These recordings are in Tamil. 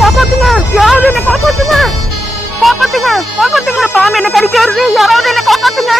காப்பாத்துங்க யாராவது என்ன காப்பாத்துங்க காப்பாத்துங்க காப்பாத்துங்க பாம்பு என்ன கடிக்க வருது. யாராவது என்ன காப்பாத்துங்க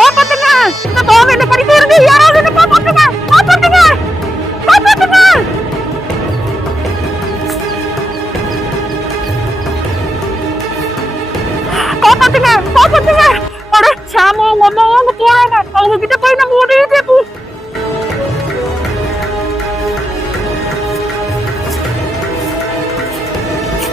காப்பாத்துங்க இந்த பாம்பு என்ன கடிக்க வருது. யாராவது என்ன காப்பாத்துங்க காப்பாத்துங்க காப்பாத்துங்க காப்பாத்துங்க காப்பாத்துங்க அட சாமு உங்க அம்மாவும் போறாங்க. அவங்க கிட்ட போய்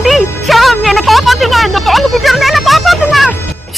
ஆண்டி ஷாம் என்ன காப்பாத்துங்க. இந்த பாம்பு கிட்ட இருந்து என்ன காப்பாத்துங்க.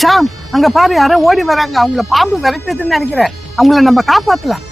ஷாம் அங்க பாரு யாரோ ஓடி வராங்க. அவங்கள பாம்பு விரட்டுதுன்னு நினைக்கிறேன். அவங்கள நம்ம காப்பாத்தலாம்.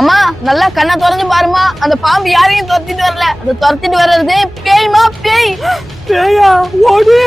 அம்மா நல்லா கண்ணை திறந்து பாருமா அந்த பாம்பு யாரையும் துரத்திட்டு வரல. அது துரத்திட்டு வர்றது பேய்மா பேய். பேயா ஓடி.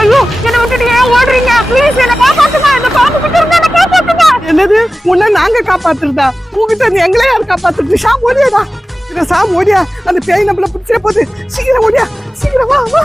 ஐயோ என்ன விட்டுட்டு ஏன் ஓடுறீங்க? ப்ளீஸ் என்ன காப்பாத்துங்க இந்த பாம்பு கிட்ட இருந்து என்ன காப்பாத்துங்க என்னது? உன்னை நாங்க காப்பாத்துறதா? உங்ககிட்ட எங்களே யார் காப்பாத்துறது? ஷாம் ஓடியாடா இல்ல சாம் ஓடியா. அந்த பேய் நம்மள பிடிச்சே போகுது. சீக்கிரம் ஓடியா. சீக்கிரம் வா வா.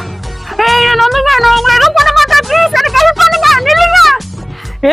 ஏய் நம்புங்க. நான் உங்களை எதுவும் பண்ண மாட்டேன். ப்ளீஸ் எனக்கு ஹெல்ப் பண்ணுங்க நில்லுங்க.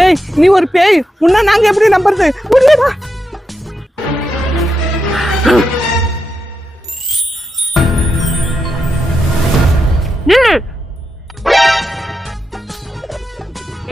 ஏய் நீ ஒரு பேய். உன்னை நாங்க எப்படி நம்புறது? ஓடியாடா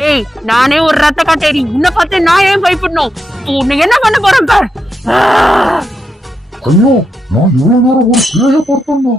ஏய் நானே ஒரு ரத்த காட்டேரி உன்னை பார்த்து நான் ஏன் பயப்படணும்? உன்னை என்ன பண்ண போறேன் பார்! ஐயோ நான் இவ்வளவு நேரம் ஒரு பேய பார்த்தேன்னா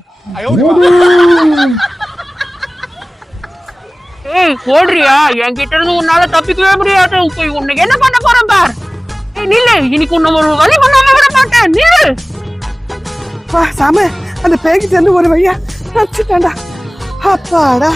ஏய் ஓடுறியா? என்கிட்ட இருந்து உன்னால தப்பிக்கவே முடியாது. போய் உன்னை என்ன பண்ண போறேன் பார்? ஏய் நில்லு. இன்னைக்கு உன்னை ஒரு வழி பண்ணாம விட மாட்டேன். நில்லு. வா சாம அந்த பேய்கிட்ட இருந்து ஒரு வழியா. தப்பிச்சுட்டான்டா அப்பாடா.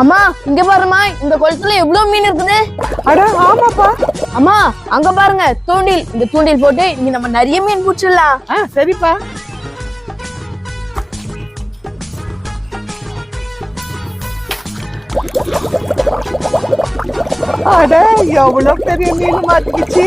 அம்மா இங்க பாருமா இந்த குளத்துல எவ்வளவு மீன் இருக்குது? அட ஆமாப்பா. அம்மா அங்க பாருங்க தூண்டில். இந்த தூண்டில் போட்டு இங்க நம்ம நிறைய மீன் பிடிச்சிடலாம். ஆ சரிப்பா. அட எவ்வளவு பெரிய மீன் மாட்டிக்கிச்சு.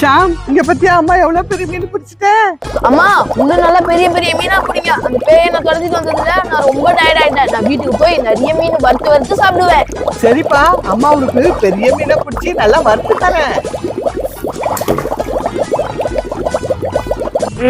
ஷாம் இங்க பத்தியா? அம்மா எவ்வளவு பெரிய மீன் பிடிச்சிட்ட? அம்மா இன்னும் நல்லா பெரிய பெரிய மீனா பிடிங்க. அந்த பேயை நான் வந்ததுல நான் ரொம்ப டயர்ட் ஆயிட்டேன். நான் வீட்டுக்கு போய் நிறைய மீன் வறுத்து வறுத்து சாப்பிடுவேன். சரிப்பா அம்மா உனக்கு பெரிய மீனை பிடிச்சி நல்லா வறுத்து தரேன்.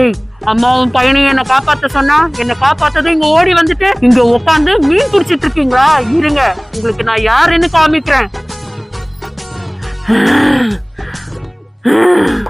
ஏய் அம்மாவும் பையனையும் என்ன காப்பாத்த சொன்னா என்ன காப்பாத்தது இங்க ஓடி வந்துட்டு இங்க உட்காந்து மீன் பிடிச்சிட்டு இருக்கீங்களா? இருங்க உங்களுக்கு நான் யாருன்னு காமிக்கிறேன்.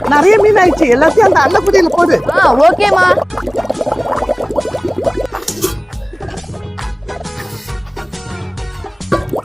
நிறைய மீன் ஆயிடுச்சு. எல்லாத்தையும் அந்த அன்னக்குடியில போடு. ஆ ஓகேம்மா.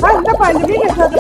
ஆ, இந்தாப்பா இந்த மீன் எடுத்து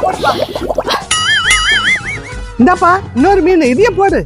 இந்தாப்பா இன்னொரு மீன். இதையும் போடு.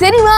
சரிம்மா.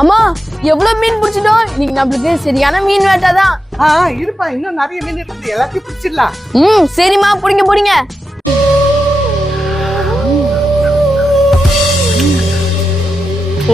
அம்மா எவ்வளவு மீன் பிடிச்சிட்டோம்? இன்னைக்கு நம்மளுக்கு சரியான மீன் வேட்டாதான். ஆ இருப்பா. இன்னும் நிறைய மீன் இருக்குது. எல்லாத்தையும் பிடிச்சிடலாம். ம் சரிம்மா பிடிங்க பிடிங்க.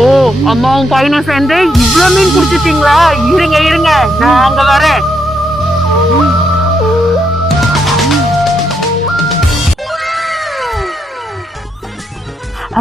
ஓ அம்மாவும் பையனும் சேர்ந்து இவ்வளவு மீன் பிடிச்சிட்டீங்களா? இருங்க இருங்க. நான் அங்க வரேன்.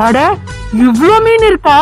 அட இவ்ளோ மீன் இருக்கா?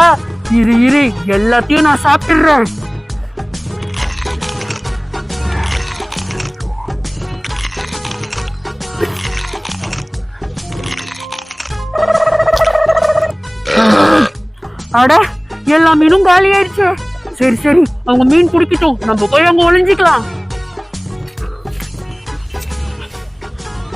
இரு இரு. எல்லாத்தையும் நான் சாப்பிட்டுறேன். அட எல்லா மீனும் காலி ஆயிடுச்சு சரி சரி. அவங்க மீன் பிடிக்கட்டும். நம்ம போய் அங்க ஒளிஞ்சிக்கலாம்.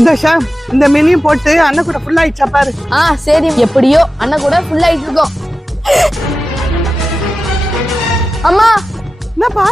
இந்த ஷாம் இந்த மீனையும் போட்டு அண்ணன் கூட ஃபுல் ஆயிடுச்சா பாரு. ஆ சரி. எப்படியோ அண்ணன் கூட ஃபுல் ஆயிட்டு இருக்கோம் அம்மா! என்னப்பா?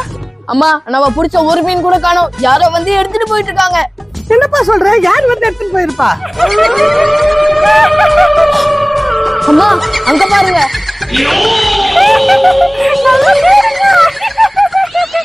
அம்மா நம்ம பிடிச்ச ஒரு மீன் கூட காணோம். யாரோ வந்து எடுத்துட்டு போயிட்டு இருக்காங்க. என்னப்பா சொல்ற? யார் வந்து எடுத்துட்டு போயிருப்பா? அம்மா அங்க பாருங்க.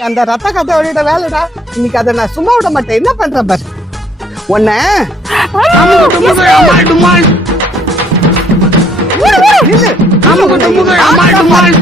அந்த ரத்த கதையோட வேலைடா. இன்னைக்கு அதை நான் சும்மா விட மாட்டேன். என்ன பண்ற பாரு? உன்ன.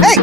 ஏய்,